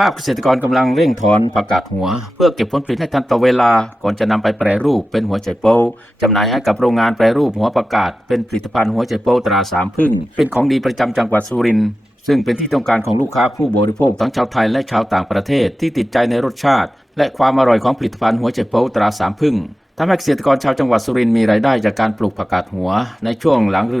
ภาพเกษตรกรกำลังเร่งถอนผักกาดหัว เพื่อเก็บผลผลิตให้ทันต่อเวลา ก่อนจะนำไปแปรรูปเป็นหัวใจโป้จำหน่ายให้กับโรงงานแปรรูปหัวผักกาดเป็นผลิตภัณฑ์หัวใจโป้ตราสามพึ่ง เป็นของดีประจำจังหวัดสุรินทร์ซึ่งเป็นที่ต้องการของลูกค้าผู้บริโภคทั้งชาวไทยและชาวต่างประเทศที่ติดใจในรสชาติ และความอร่อยของผลิตภัณฑ์หัวใจโป้ตราสามพึ่งทำให้เกษตรกรชาวจังหวัดสุรินทร์มีรายได้จากการปลูกผักกาดหัว ในช่วงหลังฤ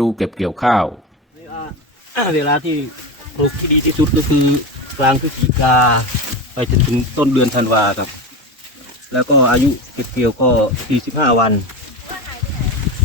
ดูเก็บเกี่ยวข้าว เวลาที่ปลูกที่ดีที่สุดก็คือ ลางพฤศจิกา ไปจนถึงต้นเดือนธันวาครับ แล้วก็อายุเก็บเกี่ยวก็ 45 วัน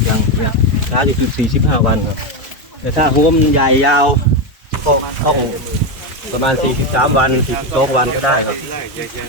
ยังยังช้าอยู่คือ45 วันครับ แต่ถ้าหัวมันใหญ่ยาวก็ต้องประมาณ 43 วัน42วันก็ได้ครับ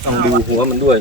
ต้องดูหัวมันด้วย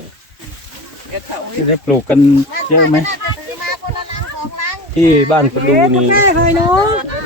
ที่ได้ปลูกกันเยอะไหมที่บ้านประดูนี่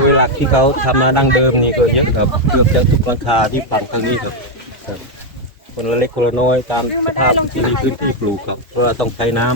โดยหลักที่เขาทำมาดั้งเดิมนี่ก็เยอะครับเกือบจะทุกราคาที่ผ่านทางนี้ครับครับ คนละเล็กคนละน้อยตามสภาพที่มีพื้นที่ปลูกครับ เพราะว่าต้องใช้น้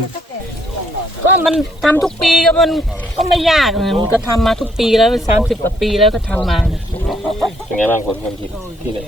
ำก็มันทำทุกปีก็มันก็ไม่ยากนะมันก็ทำมาทุกปีแล้วสามสิบกว่าปีแล้วก็ทำมา เป็นไงบ้างผลผลิตที่ไหน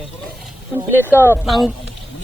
มันผลิตก็บาง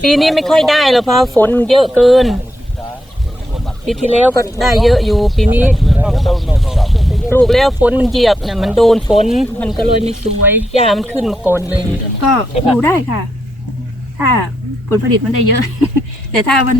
ปีนี้ไม่ค่อยได้หรอกเพราะฝนเยอะเกิน ปีที่แล้วก็ได้เยอะอยู่ปีนี้ป ลูกแล้วฝนมันเหยียบเนี่ยมันโดนฝนมันก็เลยไม่สวยหญ้ามันขึ้นมาก่อนเลย ก็อยู่ได้ค่ะ ถ้าผลผลิตมันได้เยอะ แต่ถ้ามัน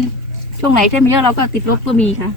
ช่วงไหนที่ไม่เยอะเราก็ติดลบก็มีค่ะ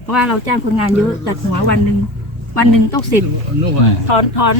เพราะว่าเราจ้างคนงานเยอะตัดหัววันหนึ่งวันหนึ่งต้องเสร็จถอนถอน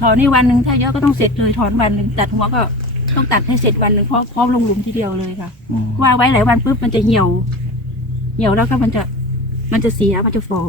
ถอนนี่วันหนึ่งถ้าเยอะก็ต้องเสร็จเลยถอนวันหนึ่งตัดหัวก็ต้องตัดให้เสร็จวันหนึ่งเพราะพร้อมลงหลุมทีเดียวเลยค่ะว่าไว้หลายวันปุ๊บมันจะเหี่ยว เหี่ยวแล้วก็มันจะมันจะเสียมันจะฟอ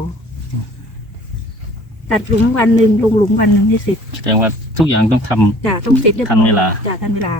ตัดหลุมวันหนึ่งลงหลุมวันหนึ่งให้เสร็จแสดงว่าทุกอย่างต้องทำ จ้ะต้องเสร็จเรียบร้อยทันเวลา จ้ะทันเวลา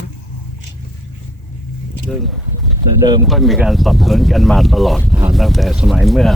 แต่เดิมก็มีการสนับสนุนกันมาตลอดนะฮะตั้งแต่สมัยเมื่อ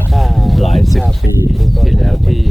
หลายสิบปีที่แล้วที่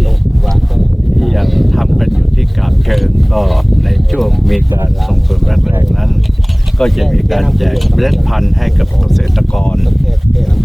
ที่ยังทำกันอยู่ที่กาบเชิงก็ในช่วงมีการส่งเสริมแรกๆนั้น ก็จะมีการแจกเมล็ดพันธุ์ให้กับเกษตรกร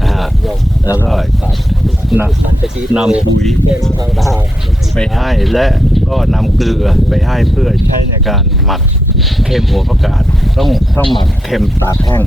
นะฮะแล้วก็นำนำปุ๋ย ไปให้และก็นำเกลือไปให้เพื่อใช้ในการหมักเค็มหัวประกาศ ต้องต้องหมักเค็มตากแห้ง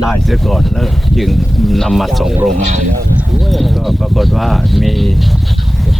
ได้เสียก่อนแล้วจึงนำมาส่งโรงงานก็ปรากฏว่ามี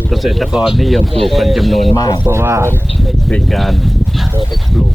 เกษตรกรนิยมปลูกเป็นจำนวนมาก เพราะว่าเป็นการปลูก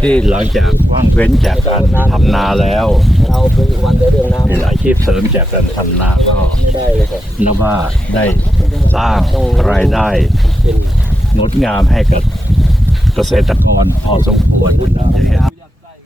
ที่หลังจากว่างเว้นจากการทำนาแล้วเราเป็นวันเรื่องน้ำมีอาชีพเสริมจากการทำนาก็ไม่ได้เลยครับนับว่าได้สร้างรายได้เป็นงดงามให้กับเกษตรกรพอสมควรนะครับ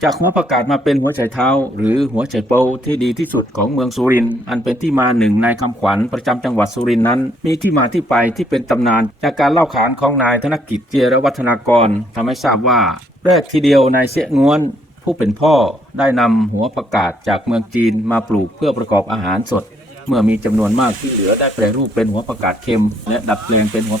จากหัวประกาศมาเป็นหัวไชเท้า หรือหัวไชโปที่ดีที่สุดของเมืองสุรินทร์อันเป็นที่มาหนึ่งในคำขวัญประจำจังหวัดสุรินทร์นั้น มีที่มาที่ไปที่เป็นตำนาน จากการเล่าขานของนายธนกิจเจรวัฒนากรทำให้ทราบว่า แรกทีเดียวนายเสียง้วนผู้เป็นพ่อได้นำหัวประกาศจากเมืองจีนมาปลูกเพื่อประกอบอาหารสด เมื่อมีจำนวนมากที่เหลือได้แปรรูปเป็นหัวประกาศเค็ม และดัดแปลงเป็นหัว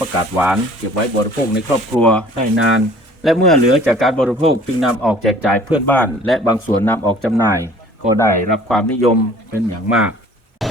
ประกาศหวาน เก็บไว้บริโภคในครอบครัวได้นาน และเมื่อเหลือจากการบริโภคจึงนำออกแจกจ่ายเพื่อนบ้าน และบางส่วนนำออกจำหน่าย ก็ได้รับความนิยมเป็นอย่างมาก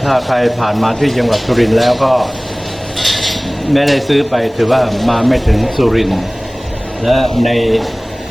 ถ้าใครผ่านมาที่จังหวัดสุรินทร์แล้วก็ไม่ได้ซื้อไปถือว่ามาไม่ถึงสุรินทร์และใน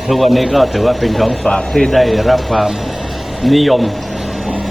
ทุกวันนี้ก็ถือว่าเป็นของฝากที่ได้รับความนิยม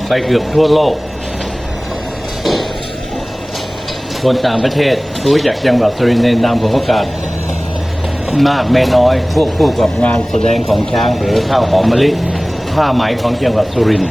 ไปเกือบทั่วโลก คนต่างประเทศรู้จักจังหวัดสุรินทร์ในนามของประกาศ มากไม่น้อยควบคู่กับงานแสดงของช้างหรือข้าวหอมมะลิผ้าไหมของจังหวัดสุรินทร์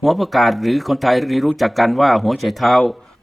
หัวประกาศหรือคนไทยรู้จักกันว่าหัวไชเท้า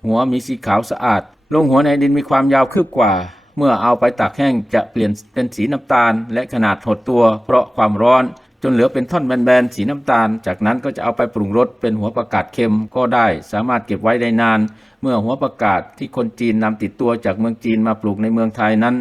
หัวมีสีขาวสะอาด ลงหัวในดินมีความยาวคืบกว่า เมื่อเอาไปตากแห้งจะเปลี่ยนเป็นสีน้ำตาล และขนาดหดตัว เพราะความร้อน จนเหลือเป็นท่อนแบนๆสีน้ำตาล จากนั้นก็จะเอาไปปรุงรสเป็นหัวประกาศเค็มก็ได้ สามารถเก็บไว้ได้นาน เมื่อหัวประกาศที่คนจีนนำติดตัวจากเมืองจีนมาปลูกในเมืองไทยนั้น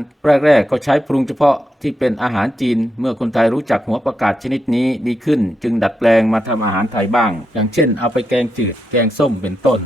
แรกๆ ก็ใช้ปรุงเฉพาะที่เป็นอาหารจีน เมื่อคนไทยรู้จักหัวประกาศชนิดนี้ดีขึ้น จึงดัดแปลงมาทำอาหารไทยบ้าง อย่างเช่น เอาไปแกงจืด แกงส้มเป็นต้น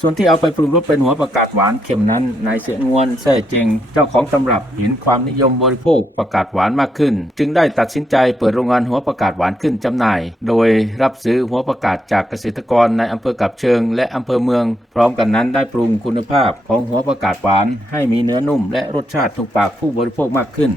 ส่วนที่เอาไปปรุงรสเป็นหัวประกาศหวานเค็มนั้นนายเสียงวนแซ่เจงเจ้าของตำรับเห็นความนิยมบริโภคประกาศหวานมากขึ้น จึงได้ตัดสินใจเปิดโรงงานหัวประกาศหวานขึ้นจำหน่าย โดยรับซื้อหัวประกาศจากเกษตรกรในอำเภอกับเชิง และอำเภอเมือง พร้อมกันนั้นได้ปรุงคุณภาพของหัวประกาศหวาน ให้มีเนื้อนุ่ม และรสชาติถูกปากผู้บริโภคมากขึ้น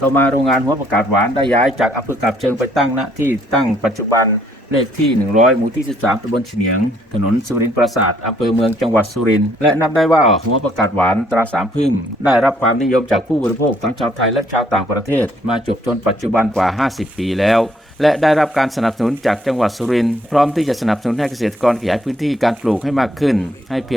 ต่อมาโรงงานหัวประกาศหวานได้ย้ายจากอำเภอกาบเชิงไปตั้งณที่ตั้งปัจจุบัน เลขที่ 100 หมู่ที่ 13ตำบลเฉียง ถนนสุรินทร์ปราสาทอำเภอเมืองจังหวัดสุรินทร์และนับได้ว่าหัวประกาศหวานตราสามพึ่ง ได้รับความนิยมจากผู้บริโภคทั้งชาวไทยและชาวต่างประเทศ มาจบจนปัจจุบันกว่า 50 ปีแล้ว และได้รับการสนับสนุนจากจังหวัดสุรินทร์พร้อมที่จะสนับสนุนให้เกษตรกรขยายพื้นที่การปลูกให้มากขึ้น ให้เพี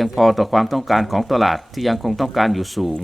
ยงพอต่อความต้องการของตลาดที่ยังคงต้องการอยู่สูง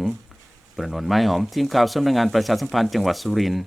ประนวนไม้หอมทีมข่าวสำนักงานประชาสัมพันธ์จังหวัดสุรินทร์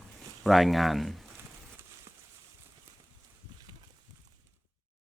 รายงาน